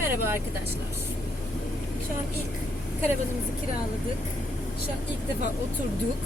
Merhaba arkadaşlar. Şu an ilk karavanımızı kiraladık. Şu an ilk defa oturduk.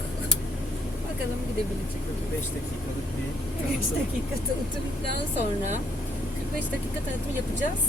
Bakalım gidebilecek miyiz? 5 dakikalık bir 45 dakikada oturduktan sonra 45 dakika tanıtım yapacağız.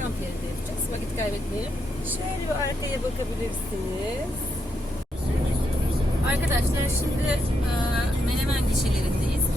Kamp yerinde yapacağız. Vakit kaybetmeyelim. Şöyle bir arkaya bakabilirsiniz. Arkadaşlar şimdi e, Menemen gişelerindeyiz.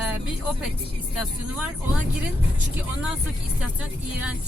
E, bir Opet istasyonu var. Ona girin. Çünkü ondan sonraki istasyon iğrenç.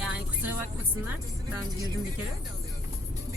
Yani kusura bakmasınlar. Ben girdim bir kere.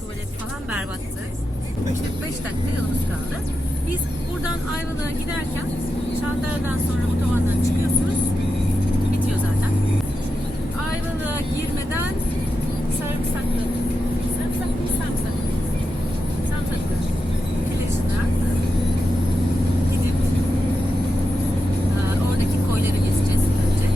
Tuvalet falan berbattı. İşte 5 dakika yolumuz kaldı. Biz buradan Ayvalık'a giderken Çandara'dan sonra otobandan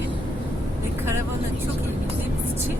için ve karavana çok iyi bildiğimiz için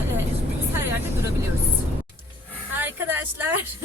öyle her yerde durabiliyoruz. Arkadaşlar.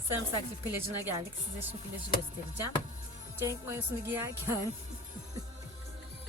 Sarımsaklı plajına geldik. Size şimdi plajı göstereceğim. Cenk mayosunu giyerken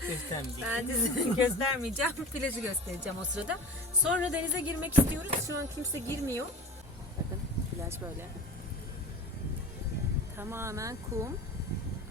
ben de size göstermeyeceğim. Plajı göstereceğim o sırada. Sonra denize girmek istiyoruz. Şu an kimse girmiyor. Bakın plaj böyle. Tamamen kum.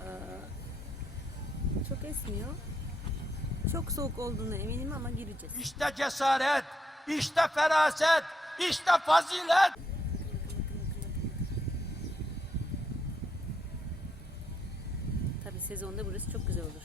Ee, çok esmiyor. Çok soğuk olduğunu eminim ama gireceğiz. İşte cesaret, işte feraset, işte fazilet. Tabii sezonda burası çok güzel olur.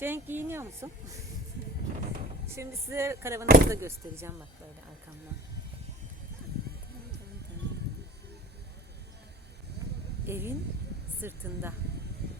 Cenk giyiniyor musun? Şimdi size karavanımızı da göstereceğim bak böyle arkamdan. Evin sırtında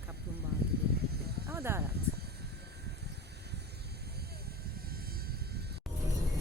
kaplumbağa. Ama daha rahat.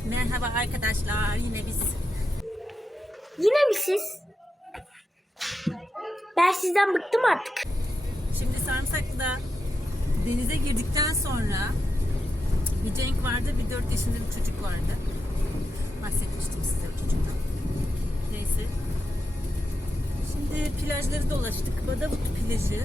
Merhaba arkadaşlar. Yine biz Yine mi siz? Ben sizden bıktım artık. Şimdi Sarımsaklı'da denize girdikten sonra bir Cenk vardı, bir 4 yaşında bir çocuk vardı. Bahsetmiştim size o çocuktan. Neyse. Şimdi plajları dolaştık. Badavut plajı,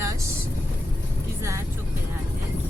plaj. Güzel, çok beğendim.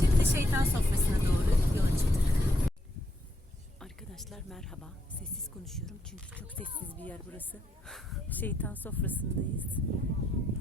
Şimdi şeytan sofrasına doğru yola çıktık. Arkadaşlar merhaba. Sessiz konuşuyorum çünkü çok sessiz bir yer burası. Şeytan sofrasındayız.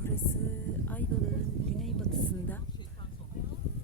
Burası Ayvalık'ın güneybatısında.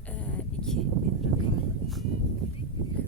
Ee, 2000 rakamlı.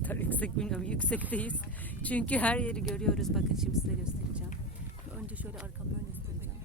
kadar yüksek bilmiyorum. Yüksekteyiz. Çünkü her yeri görüyoruz. Bakın şimdi size göstereceğim. Önce şöyle arkamdan göstereceğim.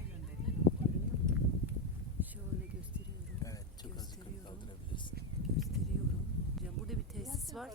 Şöyle gösteriyorum. Evet, çok az yukarı Gösteriyorum. kaldırabilirsin. Gösteriyorum. Ya burada bir tesis var.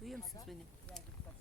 Duyuyor musunuz beni?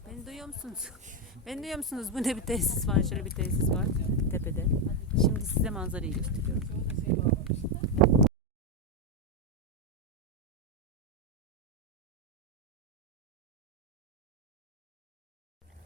Beni duyuyor musunuz? beni duyuyor musunuz? Bu ne bir tesis var? Şöyle bir tesis var tepede. Şimdi size manzarayı gösteriyorum.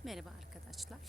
Merhaba arkadaşlar.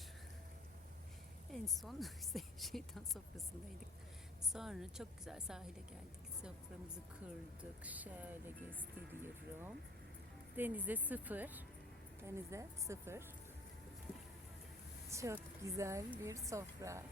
En son şeytan sofrasındaydık. Sonra çok güzel sahile geldik. Soframızı kırdık. Şöyle gösteriyorum. Denize sıfır. Denize sıfır. Çok güzel bir sofra.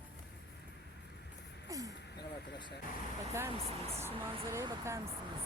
Merhaba arkadaşlar. Bakar mısınız? Şu manzaraya bakar mısınız?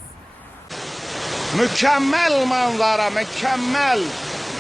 Mükemmel manzara, mükemmel.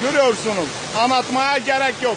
Görüyorsunuz. Anlatmaya gerek yok.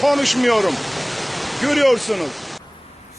Konuşmuyorum. Görüyorsunuz.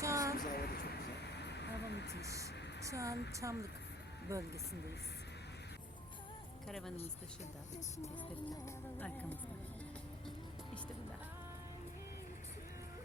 Şu an hava müthiş. Şu an Çamlık bölgesindeyiz. Karavanımız da şurada. Arkamızda. İşte burada.